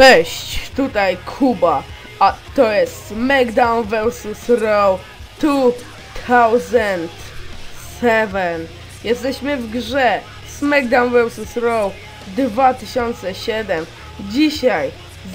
Cześć, tutaj Kuba, a to jest SmackDown vs. Raw 2007. Jesteśmy w grze SmackDown vs. Raw 2007. Dzisiaj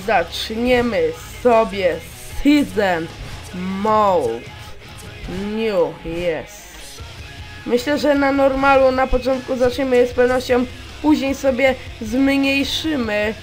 zaczniemy sobie Season Mode New, yes. Myślę, że na normalu na początku zaczniemy z pewnością, później sobie zmniejszymy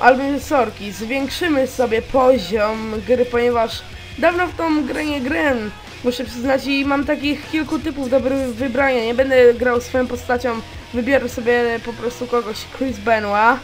albo sorki, zwiększymy sobie poziom gry, ponieważ dawno w tą grę nie grałem, muszę przyznać i mam takich kilku typów do wy- wybrania, nie będę grał swoją postacią, wybiorę sobie po prostu kogoś, Chris Benoit,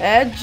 Edge,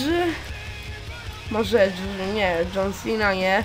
może Edge, nie, John Cena, nie,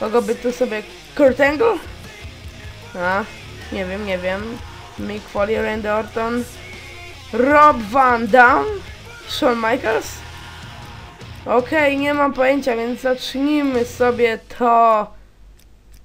kogo by tu sobie, Kurt Angle? A, nie wiem, nie wiem, Mick Foley, Randy Orton, Rob Van Dam, Shawn Michaels? Okej, okay, nie mam pojęcia, więc zacznijmy sobie to...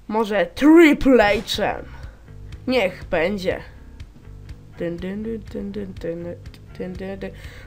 Może Triple H-em. Niech będzie.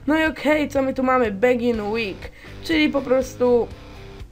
No i okej, okay, co my tu mamy? Begin Week. Czyli po prostu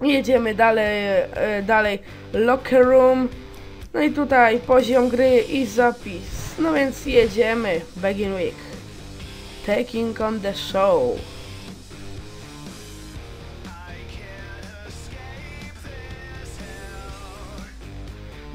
jedziemy dalej, e, dalej. Locker Room. No i tutaj poziom gry i zapis. No więc jedziemy. Begin Week. Taking on the show.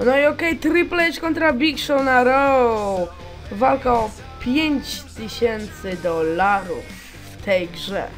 No i okej, Triple H kontra Big Show na Raw. Walka o 5000 dolarów w tej grze.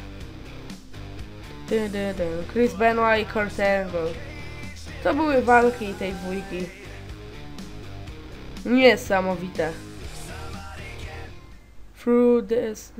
Chris Benoit i Kurt Angle. To były walki tej dwójki. Niesamowite. Through this...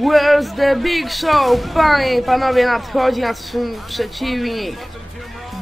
Where's the big show? Panie i panowie, nadchodzi nasz przeciwnik.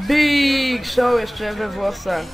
Big show jeszcze we włosach.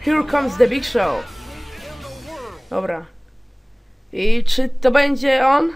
Here comes the big show. Dobra. I czy to będzie on?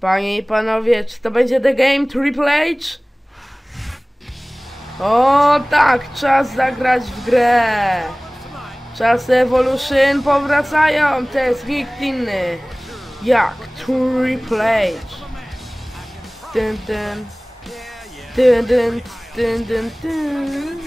Panie i panowie, czy to będzie The Game Triple H? O tak, czas zagrać w grę. Czas Evolution powracają, to jest nikt inny jak Triple H. Dyn, dyn. Dyn, dyn, dyn, dyn, dyn.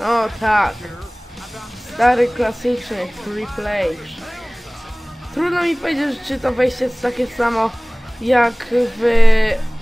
O tak. Stary, klasyczny H. Trudno mi powiedzieć, czy to wejście jest takie samo jak w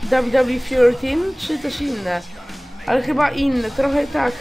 WWE 14, czy też inne. Ale chyba inne, trochę tak,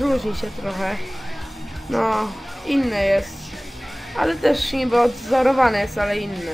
różni się trochę. No, inne jest. Ale też niby odzorowane jest, ale inne.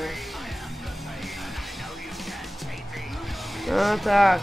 No tak.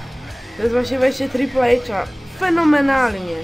To jest właśnie wejście Triple H'a. Fenomenalnie.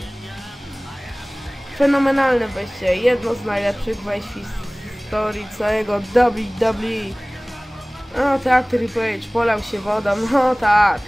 Fenomenalne wejście. Jedno z najlepszych wejść w historii całego WWE. No tak, Triple H polał się wodą. No tak.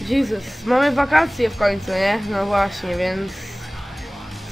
Jezus, mamy wakacje w końcu, nie? No właśnie, więc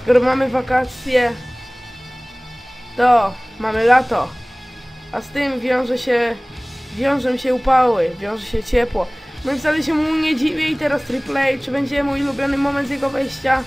skoro mamy wakacje, to mamy lato, a z tym wiąże się, wiążą się upały, wiąże się ciepło. No i wcale się mu nie dziwię i teraz H, czy będzie mój ulubiony moment z jego wejścia?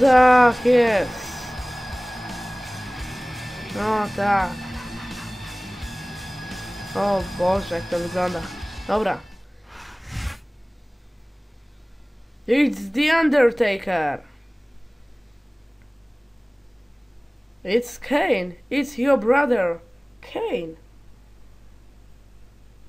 Tak jest. No tak. O Boże, jak to wygląda. Dobra. It's the Undertaker. It's Kane. It's your brother. Kane.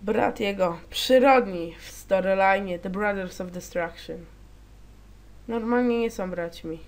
Brat jego, przyrodni w storyline The Brothers of Destruction. Normalnie nie są braćmi.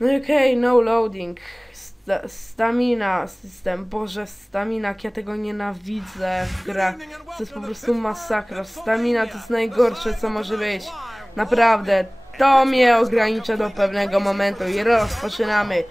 No okay, no loading. Sta stamina system. Boże, stamina, jak ja tego nienawidzę w grach. To jest po prostu masakra. Stamina to jest najgorsze, co może być. Naprawdę. To mnie ogranicza do pewnego momentu i rozpoczynamy.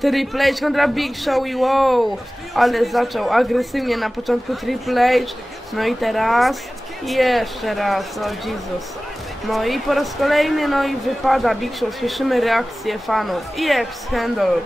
Triple H kontra Big Show i wow, ale zaczął agresywnie na początku Triple H. No i teraz jeszcze raz, o Jezus. No i po raz kolejny, no i wypada Big Show, słyszymy reakcję fanów i X-Handle.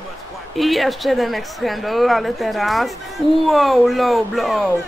I jeszcze jeden X-Handle, ale teraz, wow, low blow.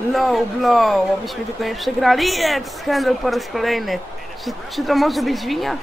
Low blow, abyśmy tylko nie przegrali i X-Handle po raz kolejny. Czy, czy to może być winia?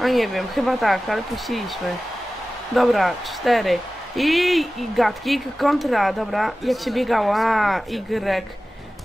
A nie wiem, chyba tak, ale puściliśmy. Dobra, cztery. I, i gadkick kontra, dobra, jak się biegało? A, Y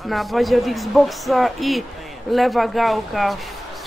na bazie od Xboxa i lewa gałka,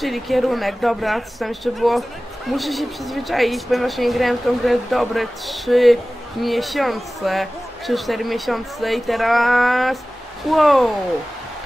czyli kierunek, dobra, co tam jeszcze było? Muszę się przyzwyczaić, ponieważ nie grałem w tą grę dobre 3 miesiące, 3-4 miesiące i teraz, wow,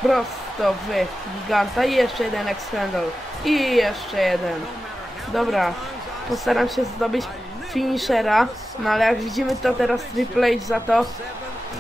prosto w giganta i jeszcze jeden X-Handle i jeszcze jeden. Dobra, postaram się zdobyć finishera, no ale jak widzimy to teraz Triple H za to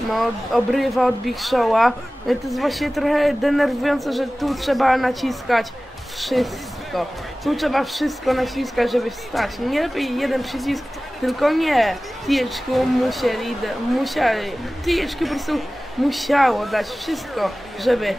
no, obrywa od Big Show'a. No to jest właśnie trochę denerwujące, że tu trzeba naciskać wszystko. Tu trzeba wszystko naciskać, żeby wstać. Nie lepiej jeden przycisk, tylko nie. THQ musieli, musieli, THQ po prostu musiało dać wszystko, żeby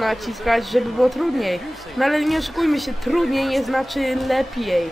naciskać, żeby było trudniej. No ale nie oszukujmy się, trudniej nie znaczy lepiej.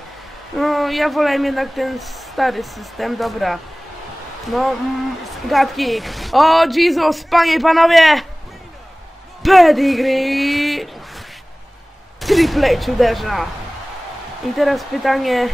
No, ja wolałem jednak ten stary system, dobra. No, mm, gadki. O, Jesus, panie i panowie! Pedigree! Triple H uderza. I teraz pytanie...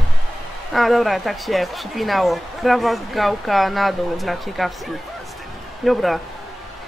A, dobra, tak się przypinało. Prawa gałka na dół dla ciekawskich. Dobra.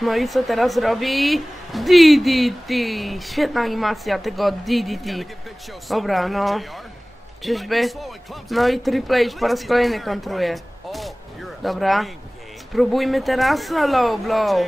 No i co teraz robi? DDT! Świetna animacja tego DDT. Dobra, no. Czyżby? No i Triple H po raz kolejny kontruje. Dobra. Spróbujmy teraz low blow.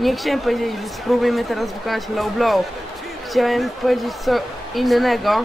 Nie chciałem powiedzieć, że spróbujmy teraz wykonać low blow. Chciałem powiedzieć co innego.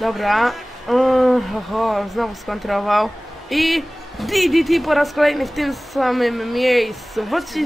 Dobra. Oho, znowu skontrował. I DDT po raz kolejny w tym samym miejscu.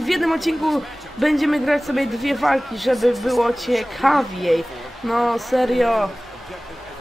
W, jednym odcinku będziemy grać sobie dwie walki, żeby było ciekawiej. No serio.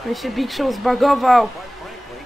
My się Big Show zbagował.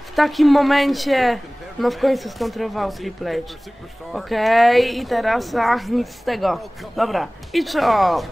W takim momencie. No w końcu skontrował Triple H. Okej, i teraz, a nic z tego. Dobra, i chop.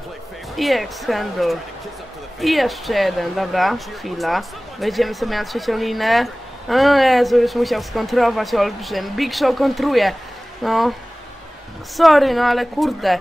I X-Handle. I jeszcze jeden, dobra, chwila. Wejdziemy sobie na trzecią linę. O Jezu, już musiał skontrować olbrzym. Big Show kontruje. No. Sorry, no ale kurde.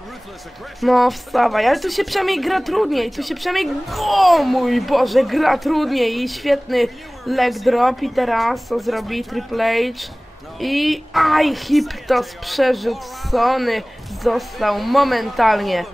No wstawaj, ale tu się przynajmniej gra trudniej, tu się przynajmniej... O mój Boże, gra trudniej i świetny leg drop i teraz co zrobi Triple H? I aj, Hiptos przerzucony został momentalnie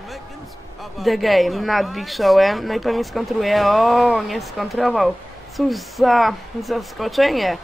The Game nad Big Showem. No i pewnie skontruje. O, nie skontrował. Cóż za zaskoczenie.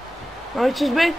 No i czyżby?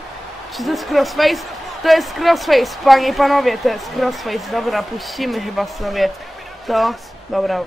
Czy to jest crossface? To jest crossface, panie i panowie, to jest crossface. Dobra, puścimy chyba sobie to. Dobra.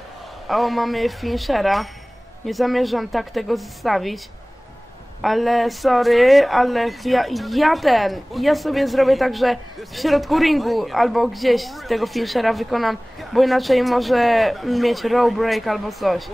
O, mamy Finchera. Nie zamierzam tak tego zostawić. Ale sorry, ale ja, ja ten, ja sobie zrobię tak, że w środku ringu albo gdzieś tego Finchera wykonam, bo inaczej może mieć row break albo coś.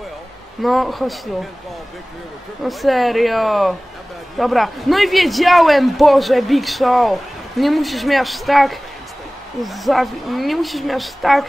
No, chodź tu. No serio. Dobra, no i wiedziałem, Boże, Big Show. Nie musisz mnie aż tak nie musisz mnie aż tak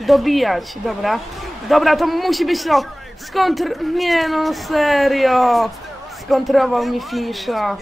dobijać, dobra. Dobra, to musi być to skontr... Nie no, serio. Skontrował mi Fisha.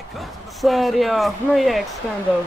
Serio. No i X-Handle.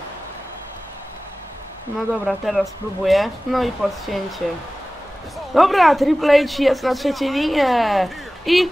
No dobra, teraz spróbuję. No i podcięcie. Dobra, Triple H jest na trzeciej linie. I...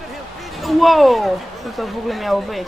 Wow! Co to w ogóle miało być?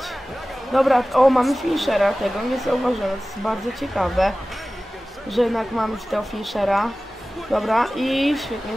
Dobra, o, mamy Finishera, tego nie zauważyłem, to jest bardzo ciekawe, że jednak mamy tego Finishera. Dobra, i świetnie,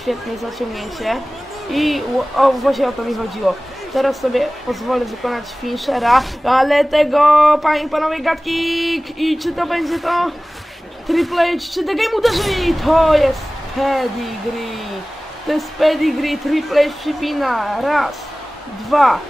świetnie zaciągnięcie. I, o, właśnie o to mi chodziło. Teraz sobie pozwolę wykonać Finishera, ale tego, panie i panowie, gadki, i czy to będzie to? Triple H, czy The Game uderzy? To jest pedigree. To jest pedigree, Triple H przypina. Raz, dwa,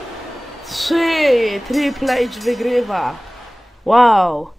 trzy. Triple H wygrywa. Wow.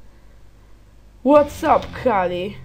What's up, Kali?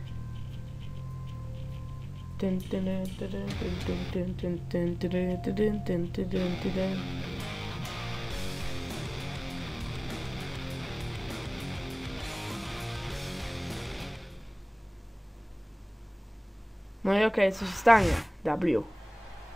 No i okej, co się stanie? W.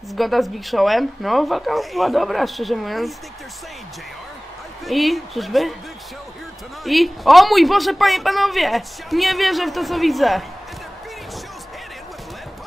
Zgoda z Big Showem? No, walka była dobra, szczerze mówiąc. I, czyżby? I, o mój Boże, panie, panowie! Nie wierzę w to, co widzę.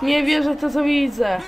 Nie wierzę to, co widzę.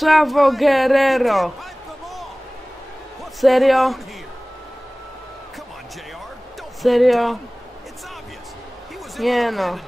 Chavo Guerrero. Serio? Serio? Nie no.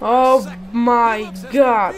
Oh my God.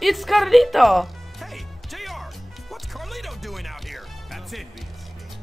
It's Carlito! Hey, JR, what's Carlito doing out here? That's it.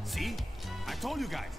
See? I told you guys.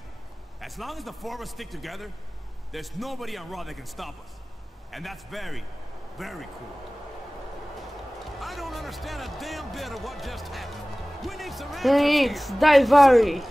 As long as the four of us stick together, there's nobody on Raw that can stop us. And that's very, very cool. I don't understand a damn bit of what just happened. We need some No nic, here. Daivari.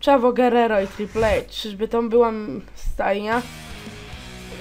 Chavo Guerrero i Triple H. Czyżby to była stajnia?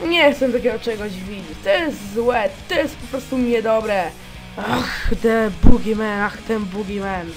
Nie chcę takiego czegoś widzieć. To jest złe, to jest po prostu niedobre. Ach, ten Boogeyman, ach, ten Boogeyman.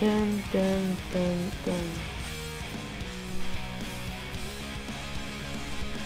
Ten, ten, ten, ten.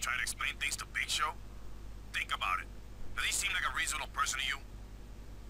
Try to explain things to Big Show? Think about it. Does he seem like a reasonable person to you?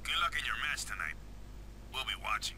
Good luck in your match tonight. We'll be watching.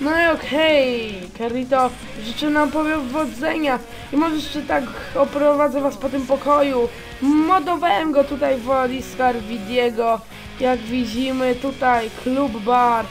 No i okej, Carlito, życzę nam powodzenia i może jeszcze tak oprowadzę was po tym pokoju. Modowałem go tutaj w Discar Widiego, jak widzimy tutaj klub bar.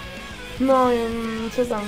No mm, co tam,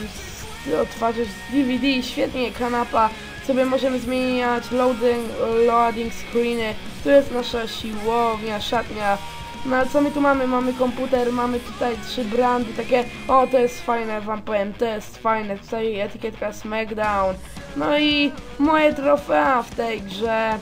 otworzyć DVD, świetnie, kanapa. Sobie możemy zmieniać loading, loading screeny. Tu jest nasza siłownia, szatnia. No ale co my tu mamy? Mamy komputer, mamy tutaj trzy brandy, takie o to jest fajne, wam powiem, to jest fajne, tutaj etykietka SmackDown. No i moje trofea w tej grze,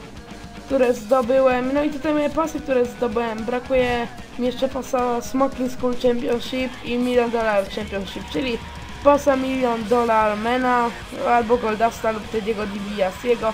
które zdobyłem, no i tutaj moje pasy, które zdobyłem. Brakuje mi jeszcze pasa Smoking School Championship i Million Dollar Championship, czyli pasa Million Dollar Mena albo Goldasta lub Tediego DiBiase'ego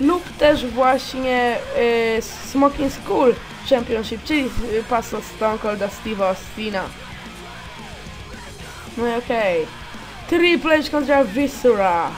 lub też właśnie y, Smoking School Championship, czyli y, pas od Stone Colda Steve'a Austina. No i okej. Triple H kontra Viscera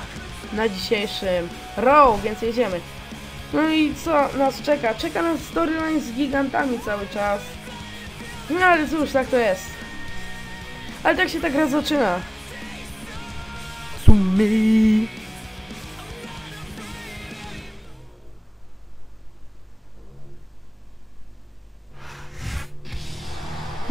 na dzisiejszym Raw, więc jedziemy. No i co nas czeka? Czeka nas storyline z gigantami cały czas. No ale cóż, tak to jest. Ale tak się ta gra zaczyna. Sumi.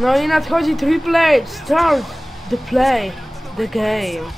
No i nadchodzi Triple H. Start the play, the game.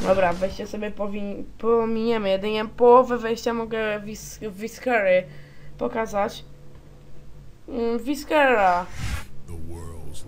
To? Dobra, wejście sobie pominiemy. Jedynie połowę wejścia mogę Whis Whiskery pokazać. Mm, Whiskera.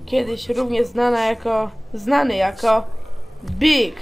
Kiedyś również znana jako, znany jako Big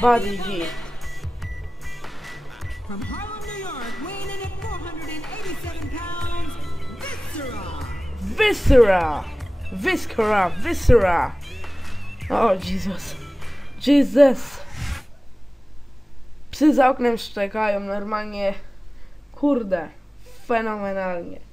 Buddy G. From Harlem, New York, weighing in at 487 pounds, Viscera. Viscera! Viscera! Viscera! O, Jesus. Jesus! Psy za oknem szczekają normalnie. Kurde. Fenomenalnie.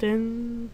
Tyn.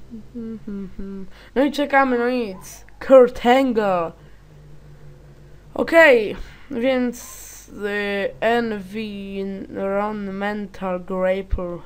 No i czekamy, no nic. Kurt Angle. Okej, więc y, NV Ron Mental Grapple.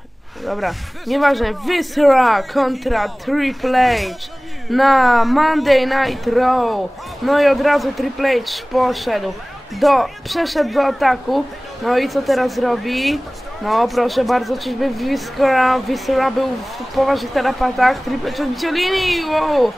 Dobra, nieważne. Viscera kontra Triple H na Monday Night Raw. No i od razu Triple H poszedł do, przeszedł do ataku. No i co teraz robi? No proszę bardzo, czyżby Viscera, Viscera był w poważnych tarapatach. Triple linii, wow!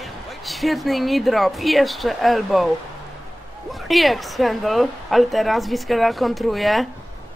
Świetny knee drop i jeszcze elbow. I X-Handle, ale teraz Viscera kontruje.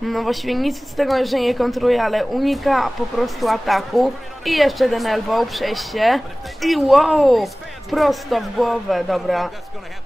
No właściwie nic z tego, że nie kontruje, ale unika po prostu ataku. I jeszcze ten elbow, przejście. I wow! Prosto w głowę, dobra.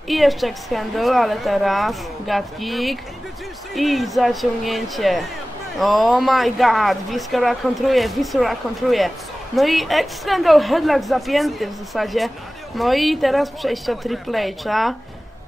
I jeszcze X-Handle, ale teraz gut kick. I zaciągnięcie. Oh my god, Viscera kontruje, Viscera kontruje. No i X-Handle headlock zapięty w zasadzie. No i teraz przejście od Triple H'a.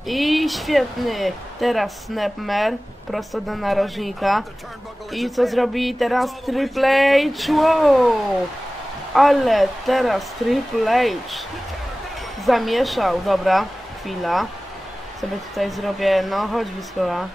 I świetny. Teraz Snapmer prosto do narożnika. I co zrobi teraz Triple H? Wow! Ale teraz Triple H zamieszał. Dobra, chwila. Sobie tutaj zrobię, no chodź Wiskola.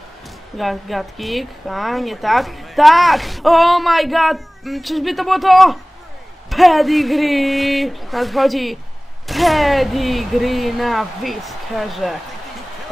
Gat, gat kick, a nie tak? Tak! Oh my god! Mm, Czyżby to było to? Pedigree! Nadchodzi Pedigree na Whiskerze.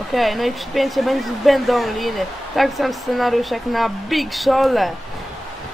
Okej, no i przypięcie będzie, będą liny. Tak sam scenariusz jak na Big Show'le.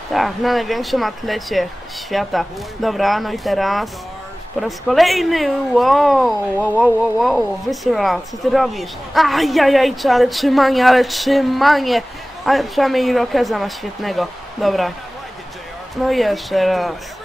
Tak, na największym atlecie świata. Dobra, no i teraz po raz kolejny. Wow, wow, wow, wow. Wysra, co ty robisz? Ajajaj, ale trzymanie, ale trzymanie. Ale przynajmniej Irokeza ma świetnego. Dobra. No jeszcze raz.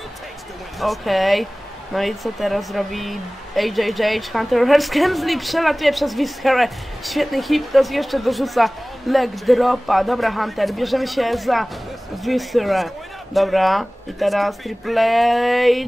Okej. No i co teraz robi AJJ Hunter Hearst Hemsley przelatuje przez Whiskerę. Świetny hipnos jeszcze dorzuca leg dropa. Dobra Hunter, bierzemy się za Viscerę. Dobra. I teraz Triple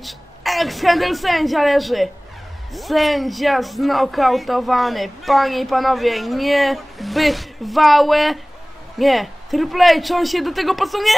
H. Ex-handle sędzia leży. Sędzia znokautowany. Panie i panowie, niebywałe. Nie. Triple H, on się do tego posunie?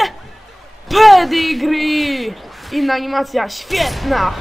Pedigree! Inna animacja, świetna!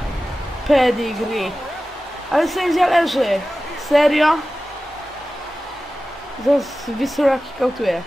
Pedigree. Ale sędzia leży. Serio? Zaraz Viscera kikautuje.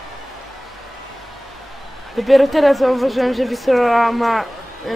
Dopiero teraz zauważyłem, że Viscera ma...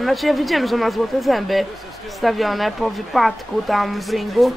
Znaczy ja wiedziałem, że ma złote zęby wstawione po wypadku tam w ringu.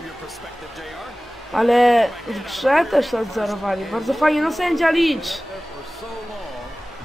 Ale w grze też to odzorowali. Bardzo fajnie, no sędzia licz!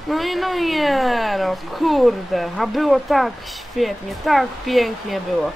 No i no nie, no kurde, a było tak świetnie, tak pięknie było.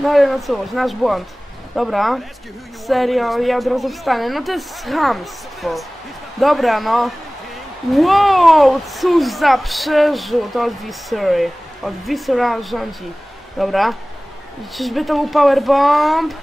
No ale no cóż, nasz błąd. Dobra, serio, ja od razu wstanę, no to jest chamstwo. Dobra, no. Wow, cóż za przerzut od Visery. Od Visera rządzi. Dobra. Czyżby to był powerbomb?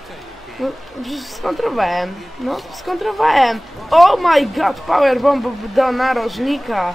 No, przecież skontrowałem. No, skontrowałem. Oh my god, powerbomb do narożnika.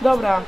Dobra.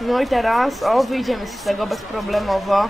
No i teraz, o, wyjdziemy z tego bezproblemowo.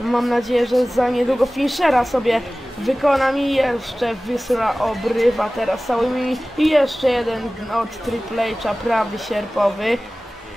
Mam nadzieję, że za niedługo Finchera sobie wykonam i jeszcze Wysra obrywa teraz całymi i jeszcze jeden od Triple H'a, prawy sierpowy.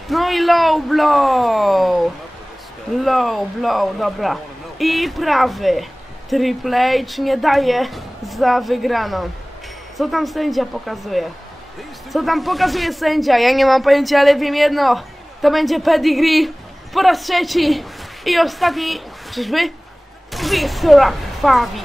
No i low blow. Low blow, dobra. I prawy. Triple H nie daje za wygraną. Co tam sędzia pokazuje? Co tam pokazuje sędzia? Ja nie mam pojęcia, ale wiem jedno. To będzie pedigree po raz trzeci i ostatni. Czyżby? Wysra krwawi.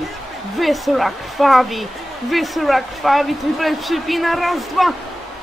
Wysra krwawi. Wysra krwawi. Triple H przypina raz, dwa.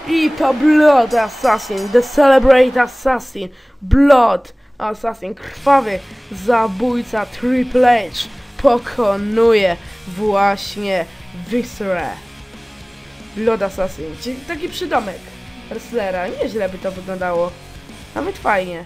I to Blood Assassin. The Celebrate Assassin. Blood Assassin. Krwawy zabójca Triple H pokonuje właśnie Viscera. Blood Assassin. Czyli taki przydomek wrestlera. Nieźle by to wyglądało. Nawet fajnie.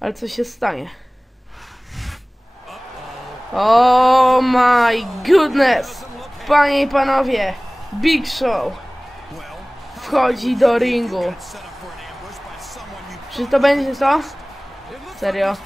Ale co się stanie? Oh my goodness! Panie i panowie, Big Show wchodzi do ringu. Czy to będzie to? Serio?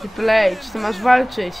Triple H, ty masz walczyć.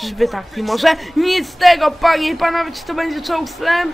Czyżby tak, i może? Nic z tego, panie i panowie, czy to będzie chokeslam?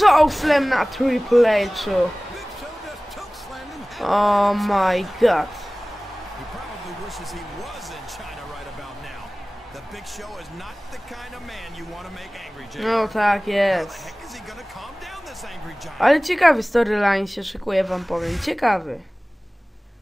Chokeslam na Triple H'u. Oh my god. No tak jest. Ale ciekawy storyline się szykuje, wam powiem. Ciekawy.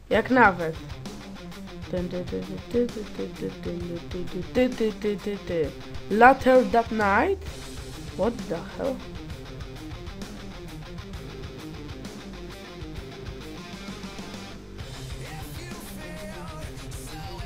Jak nawet. Later that night? What the hell?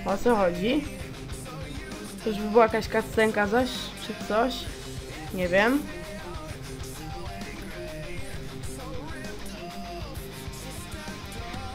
O co chodzi? Czyżby była jakaś kascenka coś? Czy coś? Nie wiem.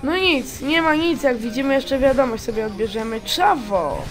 No nic, nie ma nic, jak widzimy jeszcze wiadomość sobie odbierzemy. Chavo!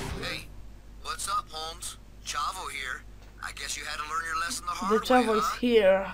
The Chavo is here.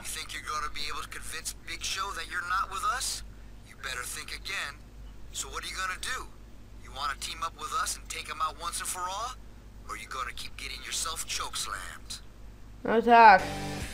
So what are you gonna do? You wanna team up with us and take him out once and for all? or you gonna keep getting yourself chokeslammed? No tak,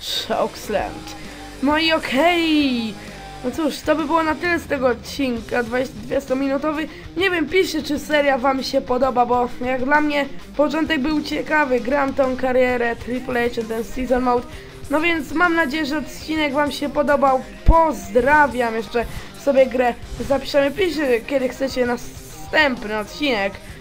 Chokesland. No i okej. No cóż, to by było na tyle z tego odcinka 20-minutowy. Nie wiem, piszcie czy seria wam się podoba, bo jak dla mnie początek był ciekawy. Gram tą karierę Triple H, ten Season Mode. No więc mam nadzieję, że odcinek wam się podobał. Pozdrawiam jeszcze sobie grę. Zapiszemy, piszcie kiedy chcecie następny odcinek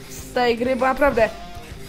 z tej gry, bo naprawdę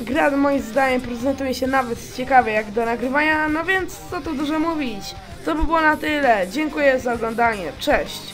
Gra moim zdaniem prezentuje się nawet ciekawie jak do nagrywania, no więc co tu dużo mówić. To by było na tyle. Dziękuję za oglądanie. Cześć!